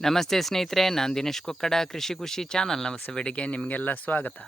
ನಮಸ್ತೆ ಸ್ನೇಹಿತರೆ, ನಾನು ದಿನೇಶ್ ಕೊಕ್ಕಡ, ಕೃಷಿ ಖುಷಿ ಚಾನಲ್ ನಮಸ್ತೆಗೆ ನಿಮಗೆಲ್ಲ ಸ್ವಾಗತ.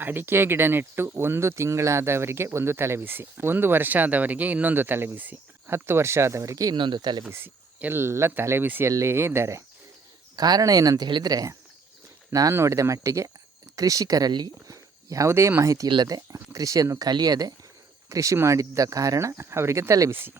ಅಡಿಕೆ ಗಿಡ ನೆಟ್ಟು ಒಂದು ತಿಂಗಳಾದವರಿಗೆ ಒಂದು ತಲೆಬಿಸಿ, ಒಂದು ವರ್ಷ ಆದವರಿಗೆ ಇನ್ನೊಂದು ತಲೆಬಿಸಿ, ಹತ್ತು ವರ್ಷ ಆದವರಿಗೆ ಇನ್ನೊಂದು ತಲೆಬಿಸಿ, ಎಲ್ಲ ತಲೆಬಿಸಿಯಲ್ಲೇ ಇದ್ದಾರೆ. ಕಾರಣ ಏನಂತ ಹೇಳಿದರೆ, ನಾನು ನೋಡಿದ ಮಟ್ಟಿಗೆ ಕೃಷಿಕರಲ್ಲಿ ಯಾವುದೇ ಮಾಹಿತಿ ಇಲ್ಲದೆ, ಕೃಷಿಯನ್ನು ಕಲಿಯದೆ, ಕೃಷಿ ಮಾಡಿದ್ದ ಕಾರಣ ಅವರಿಗೆ ತಲೆಬಿಸಿ.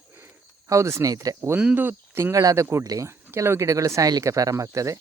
ಹೌದು ಸ್ನೇಹಿತರೆ, ಒಂದು ತಿಂಗಳಾದ ಕೂಡಲೇ ಕೆಲವು ಗಿಡಗಳು ಸಾಯಲಿಕ್ಕೆ ಪ್ರಾರಂಭ ಆಗ್ತದೆ.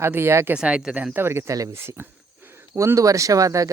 ಅದು ಯಾಕೆ ಸಾಯ್ತದೆ ಅಂತ ಅವರಿಗೆ ತಲೆಬಿಸಿ. ಒಂದು ವರ್ಷವಾದಾಗ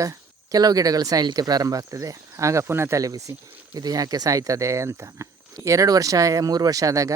ಕೆಲವು ಗಿಡಗಳು ಸಾಯಲಿಕ್ಕೆ ಪ್ರಾರಂಭ ಆಗ್ತದೆ. ಆಗ ಪುನಃ ತಲೆಬಿಸಿ, ಇದು ಯಾಕೆ ಸಾಯ್ತದೆ ಅಂತ. ಎರಡು ವರ್ಷ, ಮೂರು ವರ್ಷ ಆದಾಗ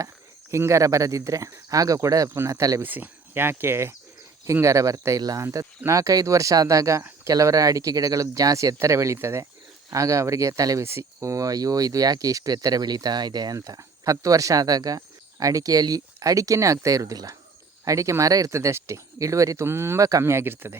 ಹಿಂಗಾರ ಬರದಿದ್ದರೆ ಆಗ ಕೂಡ ಪುನಃ ತಲೆಬಿಸಿ, ಯಾಕೆ ಹಿಂಗಾರ ಬರ್ತಾ ಇಲ್ಲ ಅಂತ. ನಾಲ್ಕೈದು ವರ್ಷ ಆದಾಗ ಕೆಲವರ ಅಡಿಕೆ ಗಿಡಗಳು ಜಾಸ್ತಿ ಎತ್ತರ ಬೆಳೀತದೆ. ಆಗ ಅವರಿಗೆ ತಲೆಬಿಸಿ, ಓ, ಅಯ್ಯೋ, ಇದು ಯಾಕೆ ಇಷ್ಟು ಎತ್ತರ ಬೆಳೀತಾ ಇದೆ ಅಂತ. ಹತ್ತು ವರ್ಷ ಆದಾಗ ಅಡಿಕೆಯಲ್ಲಿ ಅಡಿಕೆನೇ ಆಗ್ತಾ ಇರುವುದಿಲ್ಲ. ಅಡಿಕೆ ಮರ ಇರ್ತದೆ ಅಷ್ಟೇ. ಇಳುವರಿ ತುಂಬ ಕಮ್ಮಿ ಆಗಿರ್ತದೆ.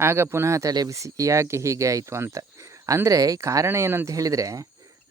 ಆಗ ಪುನಃ ತಲೆ ಬಿಸಿ, ಯಾಕೆ ಹೀಗೆ ಆಯಿತು ಅಂತ. ಅಂದರೆ ಕಾರಣ ಏನಂತ ಹೇಳಿದರೆ,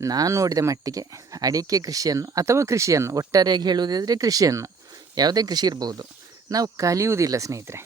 ನಾನು ನೋಡಿದ ಮಟ್ಟಿಗೆ ಅಡಿಕೆ ಕೃಷಿಯನ್ನು ಅಥವಾ ಕೃಷಿಯನ್ನು ಒಟ್ಟಾರೆಯಾಗಿ ಹೇಳುವುದಾದರೆ ಕೃಷಿಯನ್ನು, ಯಾವುದೇ ಕೃಷಿ ಇರ್ಬೋದು, ನಾವು ಕಲಿಯುವುದಿಲ್ಲ ಸ್ನೇಹಿತರೆ.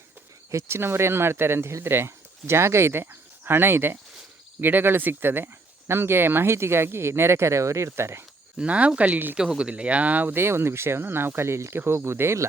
ಹೆಚ್ಚಿನವರು ಏನು ಮಾಡ್ತಾರೆ ಅಂತ ಹೇಳಿದರೆ, ಜಾಗ ಇದೆ, ಹಣ ಇದೆ, ಗಿಡಗಳು ಸಿಗ್ತದೆ, ನಮಗೆ ಮಾಹಿತಿಗಾಗಿ ನೆರೆಕರೆಯವರು ಇರ್ತಾರೆ. ನಾವು ಕಲಿಯಲಿಕ್ಕೆ ಹೋಗುವುದಿಲ್ಲ. ಯಾವುದೇ ಒಂದು ವಿಷಯವನ್ನು ನಾವು ಕಲಿಯಲಿಕ್ಕೆ ಹೋಗುವುದೇ ಇಲ್ಲ.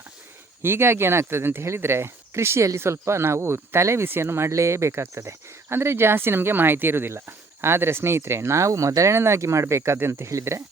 ಹೀಗಾಗಿ ಏನಾಗ್ತದೆ ಅಂತ ಹೇಳಿದರೆ, ಕೃಷಿಯಲ್ಲಿ ಸ್ವಲ್ಪ ನಾವು ತಲೆ ಬಿಸಿಯನ್ನು ಮಾಡಲೇಬೇಕಾಗ್ತದೆ. ಅಂದರೆ ಜಾಸ್ತಿ ನಮಗೆ ಮಾಹಿತಿ ಇರುವುದಿಲ್ಲ. ಆದರೆ ಸ್ನೇಹಿತರೆ, ನಾವು ಮೊದಲನೇದಾಗಿ ಮಾಡಬೇಕಾದಂತ ಹೇಳಿದರೆ,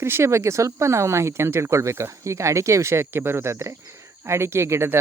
ಕೃಷಿಯ ಬಗ್ಗೆ ಸ್ವಲ್ಪ ನಾವು ಮಾಹಿತಿಯನ್ನು ತಿಳ್ಕೊಳ್ಬೇಕು. ಈಗ ಅಡಿಕೆ ವಿಷಯಕ್ಕೆ ಬರುವುದಾದರೆ, ಅಡಿಕೆ ಗಿಡದ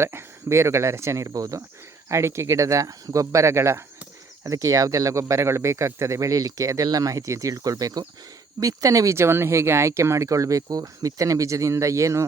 ಬೇರುಗಳ ರಚನೆ ಇರ್ಬೋದು. ಅಡಿಕೆ ಗಿಡದ ಗೊಬ್ಬರಗಳ ಅದಕ್ಕೆ ಯಾವುದೆಲ್ಲ ಗೊಬ್ಬರಗಳು ಬೇಕಾಗ್ತದೆ ಬೆಳೀಲಿಕ್ಕೆ ಅದೆಲ್ಲ ಮಾಹಿತಿ ತಿಳ್ಕೊಳ್ಬೇಕು. ಬಿತ್ತನೆ ಬೀಜವನ್ನು ಹೇಗೆ ಆಯ್ಕೆ ಮಾಡಿಕೊಳ್ಬೇಕು, ಬಿತ್ತನೆ ಬೀಜದಿಂದ ಏನು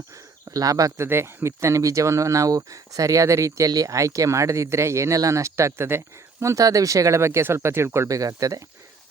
ಲಾಭ ಆಗ್ತದೆ, ಬಿತ್ತನೆ ಬೀಜವನ್ನು ನಾವು ಸರಿಯಾದ ರೀತಿಯಲ್ಲಿ ಆಯ್ಕೆ ಮಾಡದಿದ್ದರೆ ಏನೆಲ್ಲ ನಷ್ಟ ಆಗ್ತದೆ ಮುಂತಾದ ವಿಷಯಗಳ ಬಗ್ಗೆ ಸ್ವಲ್ಪ ತಿಳ್ಕೊಳ್ಬೇಕಾಗ್ತದೆ.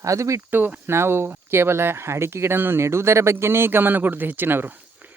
ಅದು ಬಿಟ್ಟು ನಾವು ಕೇವಲ ಅಡಿಕೆ ಗಿಡವನ್ನು ನೆಡುವುದರ ಬಗ್ಗೆನೇ ಗಮನ ಕೊಡೋದು ಹೆಚ್ಚಿನವರು.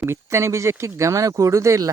ಬಿತ್ತನೆ ಬೀಜಕ್ಕೆ ಗಮನ ಕೊಡುವುದೇ ಇಲ್ಲ,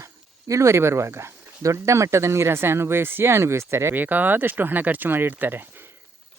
ಇಳುವರಿ ಬರುವಾಗ. ದೊಡ್ಡ ಮಟ್ಟದ ನಿರಾಸೆ ಅನುಭವಿಸಿಯೇ ಅನುಭವಿಸ್ತಾರೆ, ಬೇಕಾದಷ್ಟು ಹಣ ಖರ್ಚು ಮಾಡಿರ್ತಾರೆ.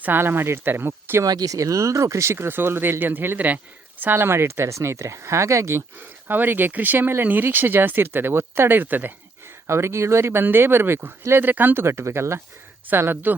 ಸಾಲ ಮಾಡಿಡ್ತಾರೆ. ಮುಖ್ಯವಾಗಿ ಎಲ್ಲರೂ ಕೃಷಿಕರು ಸೋಲುವುದು ಎಲ್ಲಿ ಅಂತ ಹೇಳಿದರೆ ಸಾಲ ಮಾಡಿಡ್ತಾರೆ ಸ್ನೇಹಿತರೆ. ಹಾಗಾಗಿ ಅವರಿಗೆ ಕೃಷಿಯ ಮೇಲೆ ನಿರೀಕ್ಷೆ ಜಾಸ್ತಿ ಇರ್ತದೆ, ಒತ್ತಡ ಇರ್ತದೆ. ಅವರಿಗೆ ಇಳುವರಿ ಬಂದೇ ಬರಬೇಕು, ಇಲ್ಲದ್ರೆ ಕಂತು ಕಟ್ಟಬೇಕಲ್ಲ ಸಾಲದ್ದು.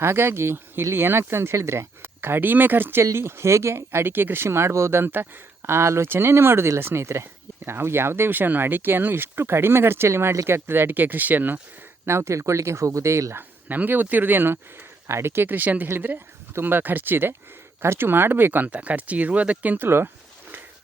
ಹಾಗಾಗಿ ಇಲ್ಲಿ ಏನಾಗ್ತದೆ ಅಂತ ಹೇಳಿದರೆ ಕಡಿಮೆ ಖರ್ಚಲ್ಲಿ ಹೇಗೆ ಅಡಿಕೆ ಕೃಷಿ ಮಾಡ್ಬೋದಂತ ಆಲೋಚನೆಯೇ ಮಾಡೋದಿಲ್ಲ ಸ್ನೇಹಿತರೆ. ನಾವು ಯಾವುದೇ ವಿಷಯವನ್ನು, ಅಡಿಕೆಯನ್ನು ಇಷ್ಟು ಕಡಿಮೆ ಖರ್ಚಲ್ಲಿ ಮಾಡಲಿಕ್ಕೆ ಆಗ್ತದೆ ಅಡಿಕೆ ಕೃಷಿಯನ್ನು, ನಾವು ತಿಳ್ಕೊಳ್ಳಿಕ್ಕೆ ಹೋಗೋದೇ ಇಲ್ಲ. ನಮಗೆ ಗೊತ್ತಿರೋದೇನು ಅಡಿಕೆ ಕೃಷಿ ಅಂತ ಹೇಳಿದರೆ ತುಂಬ ಖರ್ಚಿದೆ. ಖರ್ಚು ಮಾಡಬೇಕು ಅಂತ. ಖರ್ಚು ಇರುವುದಕ್ಕಿಂತಲೂ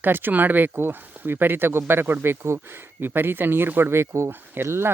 ಖರ್ಚು ಮಾಡಬೇಕು. ವಿಪರೀತ ಗೊಬ್ಬರ ಕೊಡಬೇಕು. ವಿಪರೀತ ನೀರು ಕೊಡಬೇಕು. ಎಲ್ಲ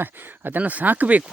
ಅದನ್ನು ಸಾಕಬೇಕು.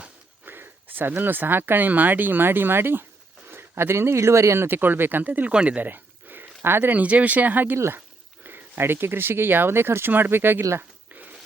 ಸ ಅದನ್ನು ಸಾಕಣೆ ಮಾಡಿ ಮಾಡಿ ಮಾಡಿ ಅದರಿಂದ ಇಳುವರಿಯನ್ನು ತಗೊಳ್ಬೇಕಂತ ತಿಳ್ಕೊಂಡಿದ್ದಾರೆ. ಆದರೆ ನಿಜ ವಿಷಯ ಹಾಗಿಲ್ಲ. ಅಡಿಕೆ ಕೃಷಿಗೆ ಯಾವುದೇ ಖರ್ಚು ಮಾಡಬೇಕಾಗಿಲ್ಲ.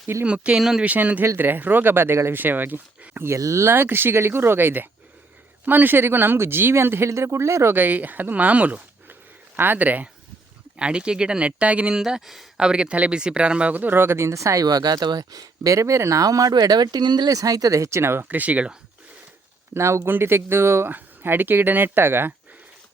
ಇಲ್ಲಿ ಮುಖ್ಯ ಇನ್ನೊಂದು ವಿಷಯ ಅಂತ ಹೇಳಿದರೆ ರೋಗ ಬಾಧೆಗಳ ವಿಷಯವಾಗಿ. ಎಲ್ಲ ಕೃಷಿಗಳಿಗೂ ರೋಗ ಇದೆ. ಮನುಷ್ಯರಿಗೂ ನಮಗೂ ಜೀವಿ ಅಂತ ಹೇಳಿದರೆ ಕೂಡಲೇ ರೋಗ ಅದು ಮಾಮೂಲು. ಆದರೆ ಅಡಿಕೆ ಗಿಡ ನೆಟ್ಟಾಗಿನಿಂದ ಅವರಿಗೆ ತಲೆ ಬಿಸಿ ಪ್ರಾರಂಭ ಆಗೋದು ರೋಗದಿಂದ ಸಾಯುವಾಗ ಅಥವಾ ಬೇರೆ ಬೇರೆ ನಾವು ಮಾಡುವ ಎಡವಟ್ಟಿನಿಂದಲೇ ಸಾಯ್ತದೆ ಹೆಚ್ಚಿನ ಕೃಷಿಗಳು. ನಾವು ಗುಂಡಿ ತೆಗೆದು ಅಡಿಕೆ ಗಿಡ ನೆಟ್ಟಾಗ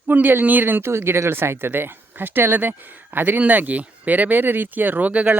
ಗುಂಡಿಯಲ್ಲಿ ನೀರು ನಿಂತು ಗಿಡಗಳು ಸಾಯ್ತದೆ. ಅಷ್ಟೇ ಅಲ್ಲದೆ ಅದರಿಂದಾಗಿ ಬೇರೆ ಬೇರೆ ರೀತಿಯ ರೋಗಗಳ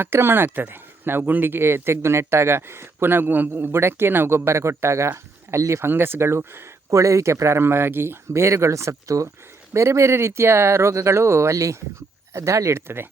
ಆಕ್ರಮಣ ಆಗ್ತದೆ. ನಾವು ಗುಂಡಿಗೆ ತೆಗೆದು ನೆಟ್ಟಾಗ ಪುನಃ ಬುಡಕ್ಕೆ ನಾವು ಗೊಬ್ಬರ ಕೊಟ್ಟಾಗ ಅಲ್ಲಿ ಫಂಗಸ್ಗಳು ಕೊಳೆಯುವಿಕೆ ಪ್ರಾರಂಭವಾಗಿ ಬೇರುಗಳು ಸತ್ತು ಬೇರೆ ಬೇರೆ ರೀತಿಯ ರೋಗಗಳು ಅಲ್ಲಿ ದಾಳಿ ಇಡ್ತದೆ.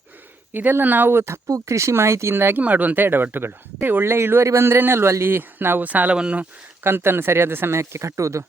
ಇದೆಲ್ಲ ನಾವು ತಪ್ಪು ಕೃಷಿ ಮಾಹಿತಿಯಿಂದಾಗಿ ಮಾಡುವಂಥ ಎಡವಟ್ಟುಗಳು. ಒಳ್ಳೆಯ ಇಳುವರಿ ಬಂದ್ರೇ ಅಲ್ವ ಅಲ್ಲಿ ನಾವು ಸಾಲವನ್ನು ಕಂತನ್ನು ಸರಿಯಾದ ಸಮಯಕ್ಕೆ ಕಟ್ಟುವುದು.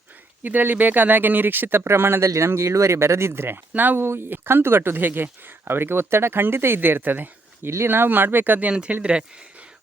ಇದರಲ್ಲಿ ಬೇಕಾದ ಹಾಗೆ ನಿರೀಕ್ಷಿತ ಪ್ರಮಾಣದಲ್ಲಿ ನಮಗೆ ಇಳುವರಿ ಬರದಿದ್ದರೆ ನಾವು ಕಂತು ಕಟ್ಟುವುದು ಹೇಗೆ? ಅವರಿಗೆ ಒತ್ತಡ ಖಂಡಿತ ಇದ್ದೇ ಇರ್ತದೆ. ಇಲ್ಲಿ ನಾವು ಮಾಡಬೇಕಾದ್ದು ಅಂತ ಹೇಳಿದರೆ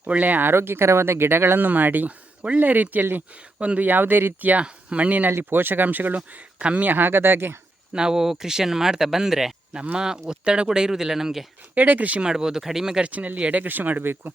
ಒಳ್ಳೆಯ ಆರೋಗ್ಯಕರವಾದ ಗಿಡಗಳನ್ನು ಮಾಡಿ ಒಳ್ಳೆಯ ರೀತಿಯಲ್ಲಿ ಒಂದು ಯಾವುದೇ ರೀತಿಯ ಮಣ್ಣಿನಲ್ಲಿ ಪೋಷಕಾಂಶಗಳು ಕಮ್ಮಿ ಆಗದಾಗೆ ನಾವು ಕೃಷಿಯನ್ನು ಮಾಡ್ತಾ ಬಂದರೆ ನಮ್ಮ ಒತ್ತಡ ಕೂಡ ಇರುವುದಿಲ್ಲ ನಮಗೆ. ಎಡೆ ಕೃಷಿ ಮಾಡ್ಬೋದು, ಕಡಿಮೆ ಖರ್ಚಿನಲ್ಲಿ ಎಡೆ ಕೃಷಿ ಮಾಡಬೇಕು.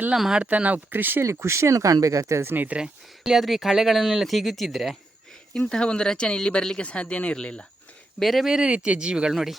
ಎಲ್ಲ ಮಾಡ್ತಾ ನಾವು ಕೃಷಿಯಲ್ಲಿ ಖುಷಿಯನ್ನು ಕಾಣಬೇಕಾಗ್ತದೆ ಸ್ನೇಹಿತರೆ. ಇಲ್ಲಿಯಾದರೂ ಈ ಕಳೆಗಳನ್ನೆಲ್ಲ ತೆಗೆಯುತ್ತಿದ್ದರೆ ಇಂತಹ ಒಂದು ರಚನೆ ಇಲ್ಲಿ ಬರಲಿಕ್ಕೆ ಸಾಧ್ಯನೇ ಇರಲಿಲ್ಲ. ಬೇರೆ ಬೇರೆ ರೀತಿಯ ಜೀವಿಗಳು ನೋಡಿ,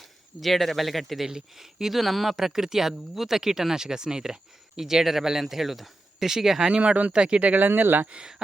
ಜೇಡರ ಬಲೆ ಕಟ್ಟಿದೆ ಇಲ್ಲಿ. ಇದು ನಮ್ಮ ಪ್ರಕೃತಿಯ ಅದ್ಭುತ ಕೀಟನಾಶಕ ಸ್ನೇಹಿತರೆ, ಈ ಜೇಡರ ಬಲೆ ಅಂತ ಹೇಳೋದು ಕೃಷಿಗೆ ಹಾನಿ ಮಾಡುವಂಥ ಕೀಟಗಳನ್ನೆಲ್ಲ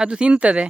ಅದು ತಿಂತದೆ.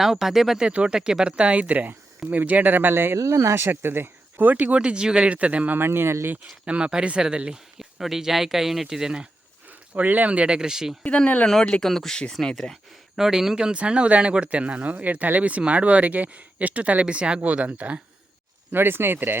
ನಾವು ಪದೇ ಪದೇ ತೋಟಕ್ಕೆ ಬರ್ತಾ ಇದ್ದರೆ ಜೇಡರ ಮಲೆ ಎಲ್ಲ ನಾಶ ಆಗ್ತದೆ. ಕೋಟಿ ಕೋಟಿ ಜೀವಿಗಳಿರ್ತದೆ ನಮ್ಮ ಮಣ್ಣಿನಲ್ಲಿ, ನಮ್ಮ ಪರಿಸರದಲ್ಲಿ. ನೋಡಿ, ಜಾಯಿಕಾಯಿ ನೆಟ್ಟಿದ್ದೇನೆ ಒಳ್ಳೆಯ ಒಂದು ಎಡೆ ಕೃಷಿ. ಇದನ್ನೆಲ್ಲ ನೋಡಲಿಕ್ಕೆ ಒಂದು ಖುಷಿ ಸ್ನೇಹಿತರೆ. ನೋಡಿ, ನಿಮಗೆ ಒಂದು ಸಣ್ಣ ಉದಾಹರಣೆ ಕೊಡ್ತೇನೆ ನಾನು. ತಲೆಬಿಸಿ ಮಾಡುವವರಿಗೆ ಎಷ್ಟು ತಲೆಬಿಸಿ ಅಂತ ನೋಡಿ ಸ್ನೇಹಿತರೆ,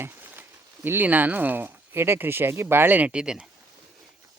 ಇಲ್ಲಿ ನಾನು ಎಡೆ ಕೃಷಿಯಾಗಿ ಬಾಳೆ ನೆಟ್ಟಿದ್ದೇನೆ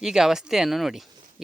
ಈಗ ಅವಸ್ಥೆಯನ್ನು ನೋಡಿ,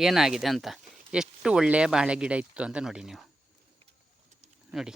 ಏನಾಗಿದೆ ಅಂತ. ಎಷ್ಟು ಒಳ್ಳೆಯ ಬಾಳೆ ಗಿಡ ಇತ್ತು ಅಂತ ನೋಡಿ ನೀವು. ನೋಡಿ.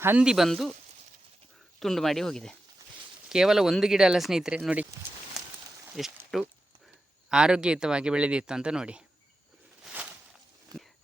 ಹಂದಿ ಬಂದು ತುಂಡು ಮಾಡಿ ಹೋಗಿದೆ. ಕೇವಲ ಒಂದು ಗಿಡ ಅಲ್ಲ ಸ್ನೇಹಿತರೆ, ನೋಡಿ. ಎಷ್ಟು ಆರೋಗ್ಯಯುತವಾಗಿ ಬೆಳೆದಿತ್ತು ಅಂತ ನೋಡಿ.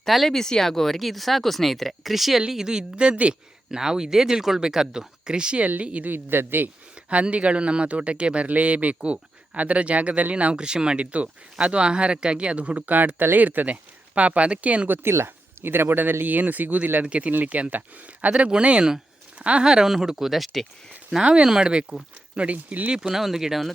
ತಲೆ ಬಿಸಿ ಆಗುವವರೆಗೆ ಇದು ಸಾಕು ಸ್ನೇಹಿತರೆ. ಕೃಷಿಯಲ್ಲಿ ಇದು ಇದ್ದದ್ದೇ. ನಾವು ಇದೇ ತಿಳ್ಕೊಳ್ಬೇಕಾದ್ದು. ಕೃಷಿಯಲ್ಲಿ ಇದು ಇದ್ದದ್ದೇ. ಹಂದಿಗಳು ನಮ್ಮ ತೋಟಕ್ಕೆ ಬರಲೇಬೇಕು. ಅದರ ಜಾಗದಲ್ಲಿ ನಾವು ಕೃಷಿ ಮಾಡಿದ್ದು. ಅದು ಆಹಾರಕ್ಕಾಗಿ ಅದು ಹುಡುಕಾಡ್ತಲೇ ಇರ್ತದೆ. ಪಾಪ, ಅದಕ್ಕೆ ಏನು ಗೊತ್ತಿಲ್ಲ. ಇದರ ಬುಡದಲ್ಲಿ ಏನು ಸಿಗುವುದಿಲ್ಲ ಅದಕ್ಕೆ ತಿನ್ನಲಿಕ್ಕೆ ಅಂತ. ಅದರ ಗುಣ ಏನು? ಆಹಾರವನ್ನು ಹುಡುಕುವುದಷ್ಟೇ. ನಾವೇನು ಮಾಡಬೇಕು? ನೋಡಿ, ಇಲ್ಲಿ ಪುನಃ ಒಂದು ಗಿಡವನ್ನು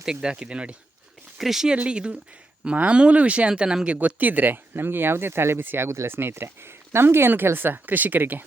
ತೆಗೆದುಹಾಕಿದೆ ನೋಡಿ. ಕೃಷಿಯಲ್ಲಿ ಇದು ಮಾಮೂಲು ವಿಷಯ ಅಂತ ನಮಗೆ ಗೊತ್ತಿದ್ದರೆ ನಮಗೆ ಯಾವುದೇ ತಲೆಬಿಸಿ ಆಗೋದಿಲ್ಲ ಸ್ನೇಹಿತರೆ. ನಮಗೆ ಏನು ಕೆಲಸ ಕೃಷಿಕರಿಗೆ?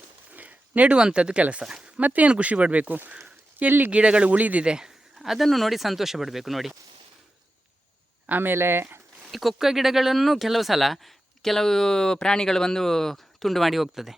ನೆಡುವಂಥದ್ದು ಕೆಲಸ. ಮತ್ತೇನು ಖುಷಿ ಪಡಬೇಕು? ಎಲ್ಲಿ ಗಿಡಗಳು ಉಳಿದಿದೆ, ಅದನ್ನು ನೋಡಿ ಸಂತೋಷ ಪಡಬೇಕು ನೋಡಿ. ಆಮೇಲೆ ಈ ಕೊಕ್ಕ ಗಿಡಗಳನ್ನು ಕೆಲವು ಸಲ ಕೆಲವು ಪ್ರಾಣಿಗಳು ಬಂದು ತುಂಡು ಮಾಡಿ ಹೋಗ್ತದೆ.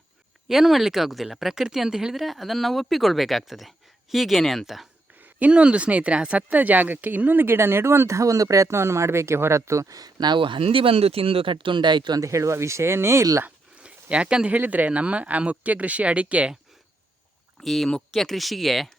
ಏನು ಮಾಡಲಿಕ್ಕೆ ಆಗೋದಿಲ್ಲ. ಪ್ರಕೃತಿ ಅಂತ ಹೇಳಿದರೆ ಅದನ್ನು ನಾವು ಒಪ್ಪಿಕೊಳ್ಬೇಕಾಗ್ತದೆ. ಹೀಗೇನೆ ಅಂತ. ಇನ್ನೊಂದು ಸ್ನೇಹಿತರೆ, ಆ ಸತ್ತ ಜಾಗಕ್ಕೆ ಇನ್ನೊಂದು ಗಿಡ ನೆಡುವಂತಹ ಒಂದು ಪ್ರಯತ್ನವನ್ನು ಮಾಡಬೇಕೆ ಹೊರತು ನಾವು ಹಂದಿ ಬಂದು ತಿಂದು ಕಟ್ತುಂಡಾಯಿತು ಅಂತ ಹೇಳುವ ವಿಷಯನೇ ಇಲ್ಲ. ಯಾಕಂತ ಹೇಳಿದರೆ ನಮ್ಮ ಆ ಮುಖ್ಯ ಕೃಷಿ ಅಡಿಕೆ ಈ ಮುಖ್ಯ ಕೃಷಿಗೆ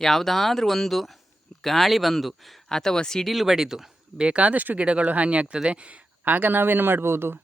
ಯಾವುದಾದ್ರೂ ಒಂದು ಗಾಳಿ ಬಂದು ಅಥವಾ ಸಿಡಿಲು ಬಡಿದು ಬೇಕಾದಷ್ಟು ಗಿಡಗಳು ಹಾನಿಯಾಗ್ತದೆ ಆಗ ನಾವೇನು ಮಾಡ್ಬೋದು?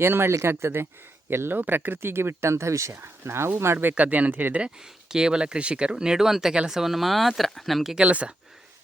ಏನು ಮಾಡಲಿಕ್ಕಾಗ್ತದೆ ಎಲ್ಲವೂ ಪ್ರಕೃತಿಗೆ ಬಿಟ್ಟಂಥ ವಿಷಯ. ನಾವು ಮಾಡಬೇಕಾದ್ದೇನಂತ ಹೇಳಿದರೆ ಕೇವಲ ಕೃಷಿಕರು ನೆಡುವಂಥ ಕೆಲಸವನ್ನು ಮಾತ್ರ ನಮಗೆ ಕೆಲಸ.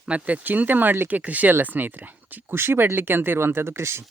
ಮತ್ತು ಚಿಂತೆ ಮಾಡಲಿಕ್ಕೆ ಕೃಷಿಯಲ್ಲ ಸ್ನೇಹಿತರೆ. ಖುಷಿ ಪಡಲಿಕ್ಕೆ ಅಂತ ಇರುವಂಥದ್ದು ಕೃಷಿ.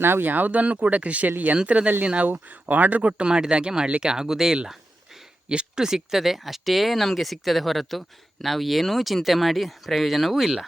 ನಾವು ಯಾವುದನ್ನು ಕೂಡ ಕೃಷಿಯಲ್ಲಿ ಯಂತ್ರದಲ್ಲಿ ನಾವು ಆರ್ಡ್ರ್ ಕೊಟ್ಟು ಮಾಡಿದಾಗೆ ಮಾಡಲಿಕ್ಕೆ ಆಗೋದೇ ಇಲ್ಲ. ಎಷ್ಟು ಸಿಗ್ತದೆ ಅಷ್ಟೇ ನಮಗೆ ಸಿಗ್ತದೆ ಹೊರತು ನಾವು ಏನೂ ಚಿಂತೆ ಮಾಡಿ ಪ್ರಯೋಜನವೂ ಇಲ್ಲ.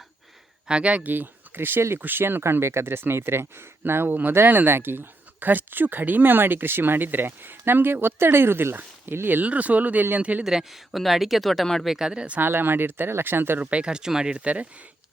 ಹಾಗಾಗಿ ಕೃಷಿಯಲ್ಲಿ ಖುಷಿಯನ್ನು ಕಾಣಬೇಕಾದ್ರೆ ಸ್ನೇಹಿತರೆ, ನಾವು ಮೊದಲನೇದಾಗಿ ಖರ್ಚು ಕಡಿಮೆ ಮಾಡಿ ಕೃಷಿ ಮಾಡಿದರೆ ನಮಗೆ ಒತ್ತಡ ಇರುವುದಿಲ್ಲ. ಇಲ್ಲಿ ಎಲ್ಲರೂ ಸೋಲುವುದು ಎಲ್ಲಿ ಅಂತ ಹೇಳಿದರೆ ಒಂದು ಅಡಿಕೆ ತೋಟ ಮಾಡಬೇಕಾದ್ರೆ ಸಾಲ ಮಾಡಿರ್ತಾರೆ, ಲಕ್ಷಾಂತರ ರೂಪಾಯಿ ಖರ್ಚು ಮಾಡಿರ್ತಾರೆ.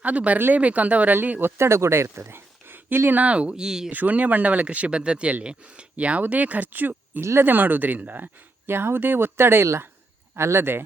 ಅದು ಬರಲೇಬೇಕು ಅಂತ ಅವರಲ್ಲಿ ಒತ್ತಡ ಕೂಡ ಇರ್ತದೆ. ಇಲ್ಲಿ ನಾವು ಈ ಶೂನ್ಯ ಬಂಡವಾಳ ಕೃಷಿ ಪದ್ಧತಿಯಲ್ಲಿ ಯಾವುದೇ ಖರ್ಚು ಇಲ್ಲದೆ ಮಾಡುವುದರಿಂದ ಯಾವುದೇ ಒತ್ತಡ ಇಲ್ಲ. ಅಲ್ಲದೆ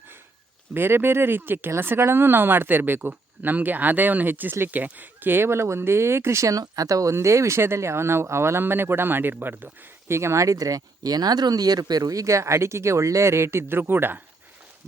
ಬೇರೆ ಬೇರೆ ರೀತಿಯ ಕೆಲಸಗಳನ್ನು ನಾವು ಮಾಡ್ತಾ ಇರಬೇಕು. ನಮಗೆ ಆದಾಯವನ್ನು ಹೆಚ್ಚಿಸಲಿಕ್ಕೆ ಕೇವಲ ಒಂದೇ ಕೃಷಿಯನ್ನು ಅಥವಾ ಒಂದೇ ವಿಷಯದಲ್ಲಿ ನಾವು ಅವಲಂಬನೆ ಕೂಡ ಮಾಡಿರಬಾರ್ದು. ಹೀಗೆ ಮಾಡಿದರೆ ಏನಾದರೂ ಒಂದು ಏರುಪೇರು, ಈಗ ಅಡಿಕೆಗೆ ಒಳ್ಳೆಯ ರೇಟ್ ಇದ್ದರೂ ಕೂಡ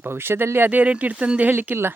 ಭವಿಷ್ಯದಲ್ಲಿ ಅದೇ ರೇಟ್ ಇರ್ತಂದು ಹೇಳಲಿಕ್ಕಿಲ್ಲ.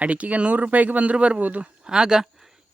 ಅಡಿಕೆಗೆ ನೂರು ರೂಪಾಯಿಗೆ ಬಂದರೂ ಬರ್ಬೋದು. ಆಗ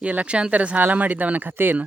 ಈ ಲಕ್ಷಾಂತರ ಸಾಲ ಮಾಡಿದ್ದವನ ಕಥೆ ಏನು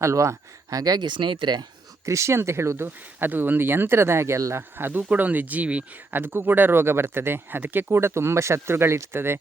ಅಲ್ವಾ? ಹಾಗಾಗಿ ಸ್ನೇಹಿತರೆ ಕೃಷಿ ಅಂತ ಹೇಳುವುದು ಅದು ಒಂದು ಯಂತ್ರದ ಹಾಗೆ ಅಲ್ಲ, ಅದು ಕೂಡ ಒಂದು ಜೀವಿ, ಅದಕ್ಕೂ ಕೂಡ ರೋಗ ಬರ್ತದೆ, ಅದಕ್ಕೆ ಕೂಡ ತುಂಬ ಶತ್ರುಗಳಿರ್ತದೆ.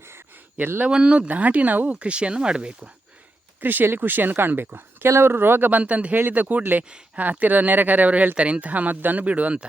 ಎಲ್ಲವನ್ನೂ ದಾಟಿ ನಾವು ಕೃಷಿಯನ್ನು ಮಾಡಬೇಕು, ಕೃಷಿಯಲ್ಲಿ ಖುಷಿಯನ್ನು ಕಾಣಬೇಕು. ಕೆಲವರು ರೋಗ ಬಂತಂದು ಹೇಳಿದ ಕೂಡಲೇ ಹತ್ತಿರ ನೆರೆಕರೆಯವರು ಹೇಳ್ತಾರೆ, ಇಂತಹ ಮದ್ದನ್ನು ಬಿಡು ಅಂತ.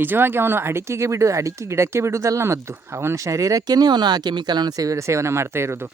ನಿಜವಾಗಿ ಅವನು ಅಡಿಕೆಗೆ ಬಿಡು, ಅಡಿಕೆ ಗಿಡಕ್ಕೆ ಬಿಡುವುದಲ್ಲ ಮದ್ದು, ಅವನ ಶರೀರಕ್ಕೇ ಅವನು ಆ ಕೆಮಿಕಲನ್ನು ಸೇವ, ಸೇವನೆ ಮಾಡ್ತಾ ಇರೋದು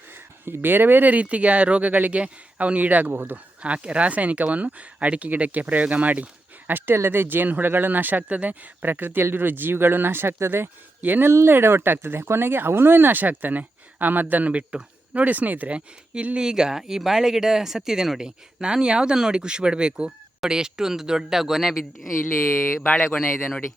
ಈ ಬೇರೆ ಬೇರೆ ರೀತಿಯ ರೋಗಗಳಿಗೆ ಅವನು ಈಡಾಗಬಹುದು. ಆ ರಾಸಾಯನಿಕವನ್ನು ಅಡಿಕೆ ಗಿಡಕ್ಕೆ ಪ್ರಯೋಗ ಮಾಡಿ. ಅಷ್ಟೇ ಅಲ್ಲದೆ ಜೇನು ಹುಳಗಳು ನಾಶ ಆಗ್ತದೆ, ಪ್ರಕೃತಿಯಲ್ಲಿರುವ ಜೀವಿಗಳು ನಾಶ ಆಗ್ತದೆ, ಏನೆಲ್ಲ ಎಡವಟ್ಟಾಗ್ತದೆ, ಕೊನೆಗೆ ಅವನೂ ನಾಶ ಆಗ್ತಾನೆ ಆ ಮದ್ದನ್ನು ಬಿಟ್ಟು. ನೋಡಿ ಸ್ನೇಹಿತರೆ, ಇಲ್ಲಿ ಈಗ ಈ ಬಾಳೆ ಗಿಡ ಸತ್ತಿದೆ ನೋಡಿ. ನಾನು ಯಾವುದನ್ನು ನೋಡಿ ಖುಷಿ ಪಡಬೇಕು? ನೋಡಿ ಎಷ್ಟು ದೊಡ್ಡ ಗೊನೆ ಬಿದ್ದು, ಇಲ್ಲಿ ಬಾಳೆಗೊನೆ ಇದೆ ನೋಡಿ.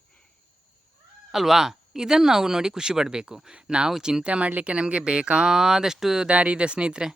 ಅಲ್ವಾ? ಇದನ್ನು ನಾವು ನೋಡಿ ಖುಷಿ ಪಡಬೇಕು. ನಾವು ಚಿಂತೆ ಮಾಡಲಿಕ್ಕೆ ನಮಗೆ ಬೇಕಾದಷ್ಟು ದಾರಿ ಇದೆ ಸ್ನೇಹಿತರೆ.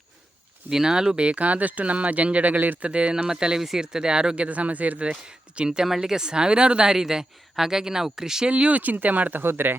ದಿನಾಲೂ ಬೇಕಾದಷ್ಟು ನಮ್ಮ ಜಂಜಡಗಳಿರ್ತದೆ, ನಮ್ಮ ತಲೆಬಿಸಿ ಇರ್ತದೆ, ಆರೋಗ್ಯದ ಸಮಸ್ಯೆ ಇರ್ತದೆ. ಚಿಂತೆ ಮಾಡಲಿಕ್ಕೆ ಸಾವಿರಾರು ದಾರಿ ಇದೆ. ಹಾಗಾಗಿ ನಾವು ಕೃಷಿಯಲ್ಲಿಯೂ ಚಿಂತೆ ಮಾಡ್ತಾ ಹೋದರೆ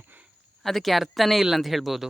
ಅದಕ್ಕೆ ಅರ್ಥನೇ ಇಲ್ಲ ಅಂತ ಹೇಳ್ಬೋದು.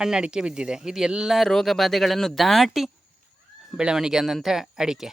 ಹಣ್ಣಡಿಕೆ ಬಿದ್ದಿದೆ. ಇದು ಎಲ್ಲ ರೋಗ ಬಾಧೆಗಳನ್ನು ದಾಟಿ ಬೆಳವಣಿಗೆ ಅಂದಂಥ ಅಡಿಕೆ.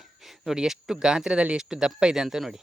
ನೋಡಿ ಎಷ್ಟು ಗಾತ್ರದಲ್ಲಿ ಎಷ್ಟು ದಪ್ಪ ಇದೆ ಅಂತ ನೋಡಿ.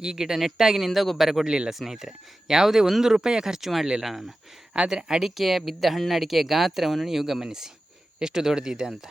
ಈ ಗಿಡ ನೆಟ್ಟಾಗಿನಿಂದ ಗೊಬ್ಬರ ಕೊಡಲಿಲ್ಲ ಸ್ನೇಹಿತರೆ. ಯಾವುದೇ ಒಂದು ರೂಪಾಯಿಯ ಖರ್ಚು ಮಾಡಲಿಲ್ಲ ನಾನು. ಆದರೆ ಅಡಿಕೆ, ಬಿದ್ದ ಹಣ್ಣಡಿಕೆಯ ಗಾತ್ರವನ್ನು ನೀವು ಗಮನಿಸಿ. ಎಷ್ಟು ದೊಡ್ಡದಿದೆ ಅಂತ.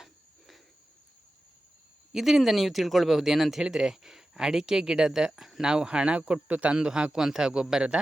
ಇದರಿಂದ ನೀವು ತಿಳ್ಕೊಳ್ಬಹುದು ಏನಂತ ಹೇಳಿದರೆ ಅಡಿಕೆ ಗಿಡದ ನಾವು ಹಣ ಕೊಟ್ಟು ತಂದು ಹಾಕುವಂತಹ ಗೊಬ್ಬರದ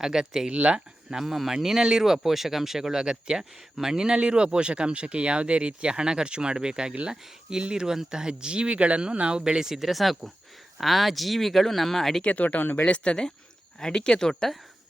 ಅಗತ್ಯ ಇಲ್ಲ. ನಮ್ಮ ಮಣ್ಣಿನಲ್ಲಿರುವ ಪೋಷಕಾಂಶಗಳು ಅಗತ್ಯ. ಮಣ್ಣಿನಲ್ಲಿರುವ ಪೋಷಕಾಂಶಕ್ಕೆ ಯಾವುದೇ ರೀತಿಯ ಹಣ ಖರ್ಚು ಮಾಡಬೇಕಾಗಿಲ್ಲ. ಇಲ್ಲಿರುವಂತಹ ಜೀವಿಗಳನ್ನು ನಾವು ಬೆಳೆಸಿದರೆ ಸಾಕು. ಆ ಜೀವಿಗಳು ನಮ್ಮ ಅಡಿಕೆ ತೋಟವನ್ನು ಬೆಳೆಸ್ತದೆ. ಅಡಿಕೆ ತೋಟ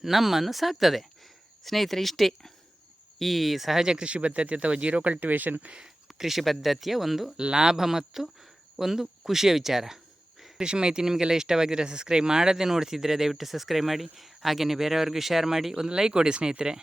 ನಮ್ಮನ್ನು ಸಾಕ್ತದೆ. ಸ್ನೇಹಿತರೆ, ಇಷ್ಟೇ ಈ ಸಹಜ ಕೃಷಿ ಪದ್ಧತಿ ಅಥವಾ ಜೀರೋ ಕಲ್ಟಿವೇಷನ್ ಕೃಷಿ ಪದ್ಧತಿಯ ಒಂದು ಲಾಭ ಮತ್ತು ಒಂದು ಖುಷಿಯ ವಿಚಾರ. ಕೃಷಿ ಮಾಹಿತಿ ನಿಮಗೆಲ್ಲ ಇಷ್ಟವಾಗಿದ್ದರೆ ಸಬ್ಸ್ಕ್ರೈಬ್ ಮಾಡದೆ ನೋಡ್ತಿದ್ರೆ ದಯವಿಟ್ಟು ಸಬ್ಸ್ಕ್ರೈಬ್ ಮಾಡಿ. ಹಾಗೆಯೇ ಬೇರೆಯವ್ರಿಗೂ ಶೇರ್ ಮಾಡಿ, ಒಂದು ಲೈಕ್ ಕೊಡಿ ಸ್ನೇಹಿತರೆ.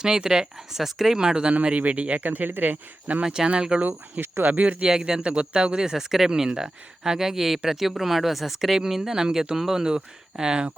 ಸ್ನೇಹಿತರೆ ಸಬ್ಸ್ಕ್ರೈಬ್ ಮಾಡೋದನ್ನು ಮರಿಬೇಡಿ. ಯಾಕಂತ ಹೇಳಿದರೆ ನಮ್ಮ ಚಾನಲ್ಗಳು ಇಷ್ಟು ಅಭಿವೃದ್ಧಿಯಾಗಿದೆ ಅಂತ ಗೊತ್ತಾಗೋದೇ ಸಬ್ಸ್ಕ್ರೈಬ್ನಿಂದ ಹಾಗಾಗಿ ಪ್ರತಿಯೊಬ್ಬರು ಮಾಡುವ ಸಬ್ಸ್ಕ್ರೈಬ್ನಿಂದ ನಮಗೆ ತುಂಬ ಒಂದು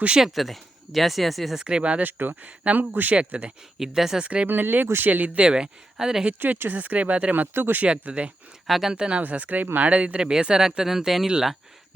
ಖುಷಿಯಾಗ್ತದೆ ಜಾಸ್ತಿ ಜಾಸ್ತಿ ಸಬ್ಸ್ಕ್ರೈಬ್ ಆದಷ್ಟು ನಮಗೂ ಖುಷಿ ಆಗ್ತದೆ. ಇದ್ದ ಸಬ್ಸ್ಕ್ರೈಬ್ನಲ್ಲೇ ಖುಷಿಯಲ್ಲಿ ಇದ್ದೇವೆ ಆದರೆ ಹೆಚ್ಚು ಹೆಚ್ಚು ಸಬ್ಸ್ಕ್ರೈಬ್ ಆದರೆ ಮತ್ತೂ ಖುಷಿ ಆಗ್ತದೆ. ಹಾಗಂತ ನಾವು ಸಬ್ಸ್ಕ್ರೈಬ್ ಮಾಡದಿದ್ದರೆ ಬೇಸರ ಆಗ್ತದೆ ಅಂತ ಏನಿಲ್ಲ.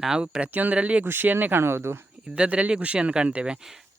ನಾವು ಪ್ರತಿಯೊಂದರಲ್ಲಿಯೇ ಖುಷಿಯನ್ನೇ ಕಾಣುವುದು. ಇದ್ದದರಲ್ಲಿ ಖುಷಿಯನ್ನು ಕಾಣ್ತೇವೆ.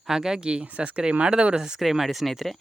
ಹಾಗಾಗಿ ಸಬ್ಸ್ಕ್ರೈಬ್ ಮಾಡಿದವರು ಸಬ್ಸ್ಕ್ರೈಬ್ ಮಾಡಿ ಸ್ನೇಹಿತರೆ.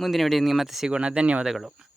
ಮುಂದಿನ ವಿಡಿಯೋ ಮತ್ತೆ ಸಿಗೋಣ. ಧನ್ಯವಾದಗಳು.